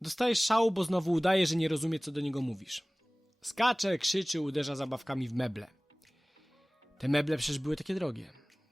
Dostajesz szału, bo znowu udaje, że nie rozumie, co do niego mówisz. Skacze, krzyczy, uderza zabawkami w meble. Te meble przecież były takie drogie.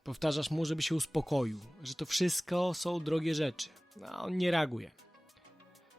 Powtarzasz mu, żeby się uspokoił, że to wszystko są drogie rzeczy. A on nie reaguje.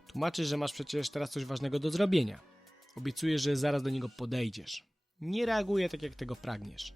Tłumaczysz, że masz przecież teraz coś ważnego do zrobienia. Obiecujesz, że zaraz do niego podejdziesz. Nie reaguje tak, jak tego pragniesz.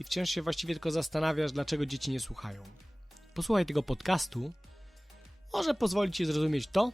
I wciąż się właściwie tylko zastanawiasz, dlaczego dzieci nie słuchają. Posłuchaj tego podcastu. Może pozwoli ci zrozumieć to,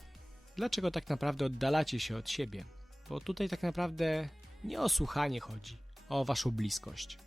dlaczego tak naprawdę oddalacie się od siebie. Bo tutaj tak naprawdę nie o słuchanie chodzi, o waszą bliskość.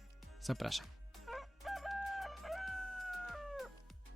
Zapraszam.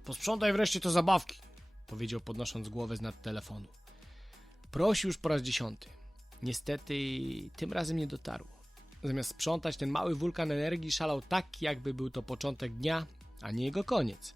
Posprzątaj wreszcie to zabawki, powiedział podnosząc głowę z nad telefonu. Prosił już po raz dziesiąty. Niestety, tym razem nie dotarło. Zamiast sprzątać, ten mały wulkan energii szalał tak, jakby był to początek dnia, a nie jego koniec.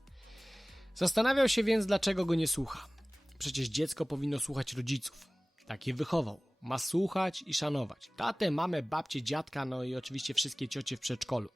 Zastanawiał się więc, dlaczego go nie słucha. Przecież dziecko powinno słuchać rodziców. Tak je wychował. Ma słuchać i szanować. Tatę, mamę, babcię, dziadka, no i oczywiście wszystkie ciocie w przedszkolu.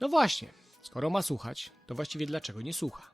No właśnie, skoro ma słuchać, to właściwie dlaczego nie słucha?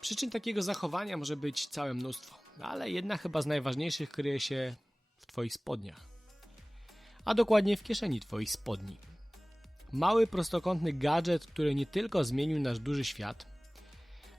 Przyczyn takiego zachowania może być całe mnóstwo, ale jedna chyba z najważniejszych kryje się w Twoich spodniach. A dokładnie w kieszeni Twoich spodni. Mały prostokątny gadżet, który nie tylko zmienił nasz duży świat,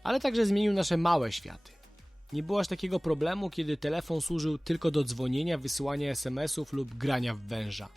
ale także zmienił nasze małe światy. Nie było aż takiego problemu, kiedy telefon służył tylko do dzwonienia, wysyłania SMS-ów lub grania w węża.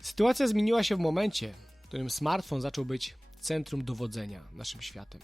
Sytuacja zmieniła się w momencie, w którym smartfon zaczął być centrum dowodzenia naszym światem.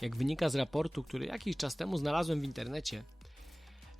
Jak wynika z raportu, który jakiś czas temu znalazłem w internecie,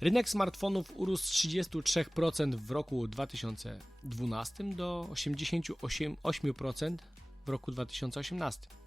rynek smartfonów urósł z 33% w roku 2012 do 88% w roku 2018.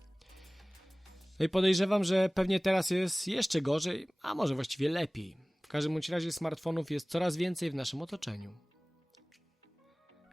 No i podejrzewam, że pewnie teraz jest jeszcze gorzej, a może właściwie lepiej. W każdym razie smartfonów jest coraz więcej w naszym otoczeniu.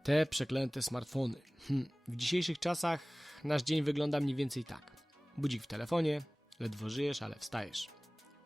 Te przeklęte smartfony. Hm. W dzisiejszych czasach nasz dzień wygląda mniej więcej tak. Budzik w telefonie, ledwo żyjesz, ale wstajesz.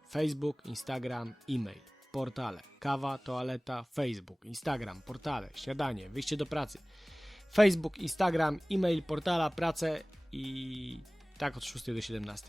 Facebook, Instagram, e-mail, portale, kawa, toaleta, Facebook, Instagram, portale, śniadanie, wyjście do pracy. Facebook, Instagram, e-mail, portala, pracę i tak od 6 do 17.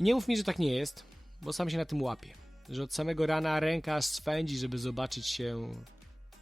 I nie mów mi, że tak nie jest, bo sam się na tym łapię. Że od samego rana ręka aż żeby zobaczyć się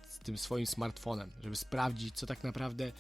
z tym swoim smartfonem, żeby sprawdzić, co tak naprawdę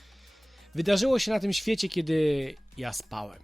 wydarzyło się na tym świecie, kiedy ja spałem.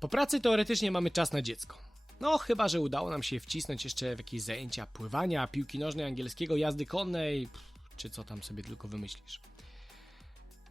Po pracy teoretycznie mamy czas na dziecko. No, chyba, że udało nam się wcisnąć jeszcze w jakieś zajęcia pływania, piłki nożnej, angielskiego, jazdy konnej, czy co tam sobie tylko wymyślisz.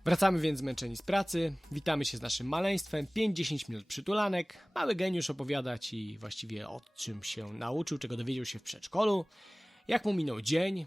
Wracamy więc zmęczeni z pracy, witamy się z naszym maleństwem, 5-10 minut przytulanek, mały geniusz opowiada ci właściwie o czym się nauczył, czego dowiedział się w przedszkolu, jak mu minął dzień,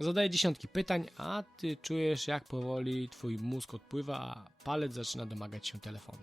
zadaje dziesiątki pytań, a ty czujesz jak powoli twój mózg odpływa, a palec zaczyna domagać się telefonu.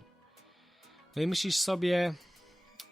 No i myślisz sobie,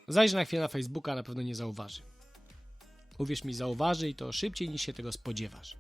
zajrzyj na chwilę na Facebooka, na pewno nie zauważy. Uwierz mi, zauważy i to szybciej niż się tego spodziewasz.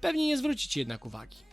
Pewnie nie zwróci ci jednak uwagi.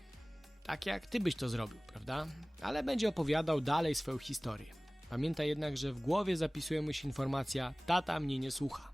Tak jak ty byś to zrobił, prawda? Ale będzie opowiadał dalej swoją historię. Pamiętaj jednak, że w głowie zapisuje mu się informacja: tata mnie nie słucha.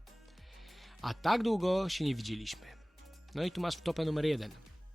A tak długo się nie widzieliśmy. No i tu masz wtopę numer jeden.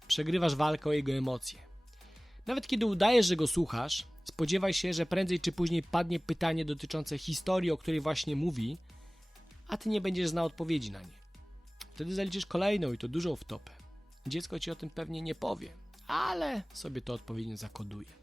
Przegrywasz walkę o jego emocje. Nawet kiedy udajesz, że go słuchasz, spodziewaj się, że prędzej czy później padnie pytanie dotyczące historii, o której właśnie mówi, a ty nie będziesz znał odpowiedzi na nie. Wtedy zaliczysz kolejną i to dużą wtopę. Dziecko ci o tym pewnie nie powie, ale sobie to odpowiednio zakoduje.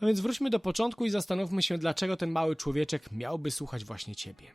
No więc wróćmy do początku i zastanówmy się, dlaczego ten mały człowieczek miałby słuchać właśnie ciebie.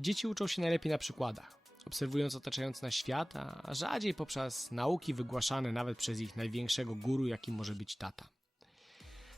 Dzieci uczą się najlepiej na przykładach, obserwując otaczający nas świat, a rzadziej poprzez nauki wygłaszane nawet przez ich największego guru, jakim może być tata.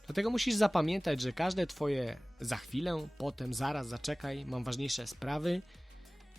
Dlatego musisz zapamiętać, że każde twoje za chwilę, potem, zaraz, zaczekaj, mam ważniejsze sprawy,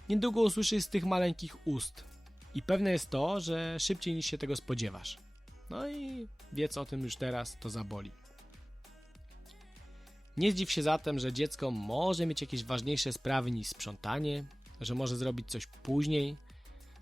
niedługo usłyszysz z tych maleńkich ust. I pewne jest to, że szybciej niż się tego spodziewasz. No i wiedz o tym już teraz, to zaboli. Nie zdziw się zatem, że dziecko może mieć jakieś ważniejsze sprawy niż sprzątanie, że może zrobić coś później,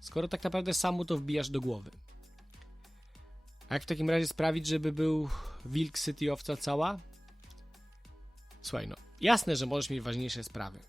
skoro tak naprawdę sam mu to wbijasz do głowy. A jak w takim razie sprawić, żeby był wilk City owca cała? Słuchaj, no, jasne, że możesz mieć ważniejsze sprawy,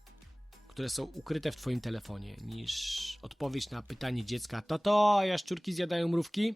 które są ukryte w twoim telefonie, niż odpowiedź na pytanie dziecka, to to, a jaszczurki zjadają mrówki?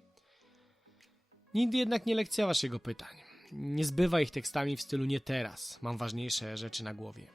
Nigdy jednak nie lekceważ jego pytań. Nie zbywaj ich tekstami w stylu nie teraz, mam ważniejsze rzeczy na głowie.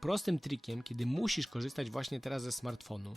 Prostym trikiem, kiedy musisz korzystać właśnie teraz ze smartfonu,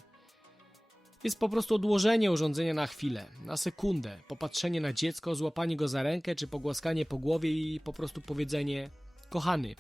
jest po prostu odłożenie urządzenia na chwilę, na sekundę, popatrzenie na dziecko, złapanie go za rękę czy pogłaskanie po głowie i po prostu powiedzenie: Kochany,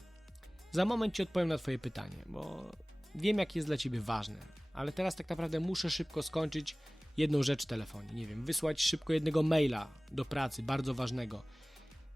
za moment ci odpowiem na Twoje pytanie, bo wiem, jak jest dla Ciebie ważne, ale teraz tak naprawdę muszę szybko skończyć jedną rzecz w telefonie. Nie wiem, wysłać szybko jednego maila do pracy, bardzo ważnego.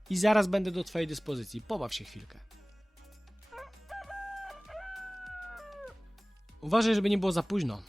I zaraz będę do Twojej dyspozycji. Pobaw się chwilkę. Uważaj, żeby nie było za późno.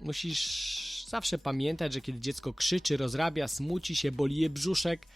Musisz zawsze pamiętać, że kiedy dziecko krzyczy, rozrabia, smuci się, boli je brzuszek,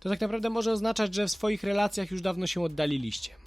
to tak naprawdę może oznaczać, że w swoich relacjach już dawno się oddaliliście.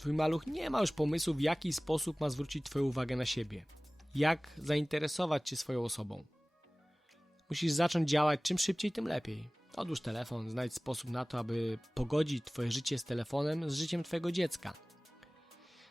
Twój maluch nie ma już pomysłu, w jaki sposób ma zwrócić Twoją uwagę na siebie. Jak zainteresować Cię swoją osobą. Musisz zacząć działać czym szybciej, tym lepiej. Odłóż telefon, znajdź sposób na to, aby pogodzić Twoje życie z telefonem z życiem Twojego dziecka.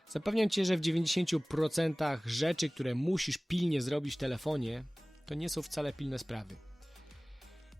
Zapewniam Cię, że w 90% rzeczy, które musisz pilnie zrobić w telefonie, to nie są wcale pilne sprawy.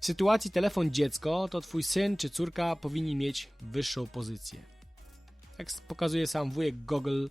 W sytuacji telefon dziecko, to Twój syn czy córka powinni mieć wyższą pozycję. Jak pokazuje sam wujek Google,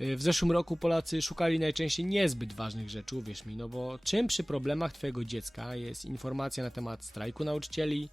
w zeszłym roku Polacy szukali najczęściej niezbyt ważnych rzeczy, uwierz mi, no bo czym przy problemach Twojego dziecka jest informacja na temat strajku nauczycieli,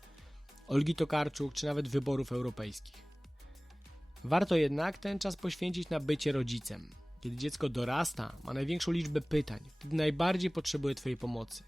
Olgi Tokarczuk czy nawet wyborów europejskich. Warto jednak ten czas poświęcić na bycie rodzicem. Kiedy dziecko dorasta, ma największą liczbę pytań, wtedy najbardziej potrzebuje Twojej pomocy.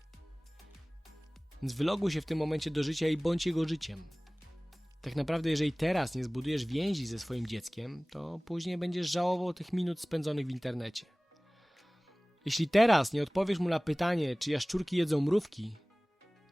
Więc wyloguj się w tym momencie do życia i bądź jego życiem. Tak naprawdę, jeżeli teraz nie zbudujesz więzi ze swoim dzieckiem, to później będziesz żałował tych minut spędzonych w internecie. Jeśli teraz nie odpowiesz mu na pytanie, czy jaszczurki jedzą mrówki,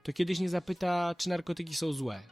to kiedyś nie zapyta, czy narkotyki są złe.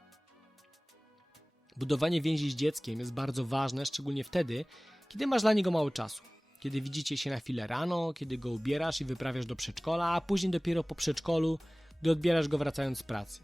Budowanie więzi z dzieckiem jest bardzo ważne, szczególnie wtedy, kiedy masz dla niego mało czasu. Kiedy widzicie się na chwilę rano, kiedy go ubierasz i wyprawiasz do przedszkola, a później dopiero po przedszkolu, gdy odbierasz go wracając z pracy.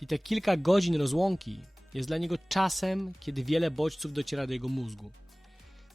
I te kilka godzin rozłąki jest dla niego czasem, kiedy wiele bodźców dociera do jego mózgu.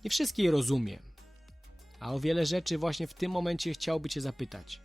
Nie wszystkie je rozumie, a o wiele rzeczy właśnie w tym momencie chciałby Cię zapytać.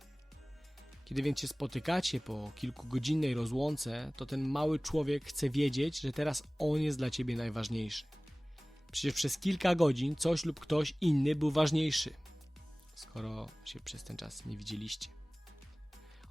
Kiedy więc się spotykacie po kilkugodzinnej rozłące, to ten mały człowiek chce wiedzieć, że teraz on jest dla Ciebie najważniejszy. Przecież przez kilka godzin coś lub ktoś inny był ważniejszy, skoro się przez ten czas nie widzieliście.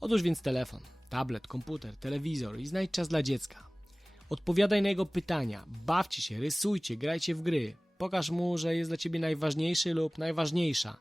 Odłóż więc telefon, tablet, komputer, telewizor i znajdź czas dla dziecka. Odpowiadaj na jego pytania, bawcie się, rysujcie, grajcie w gry. Pokaż mu, że jest dla ciebie najważniejszy lub najważniejsza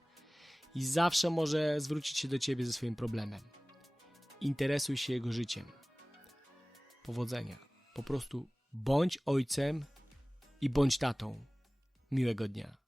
i zawsze może zwrócić się do ciebie ze swoim problemem. Interesuj się jego życiem. Powodzenia. Po prostu bądź ojcem i bądź tatą. Miłego dnia.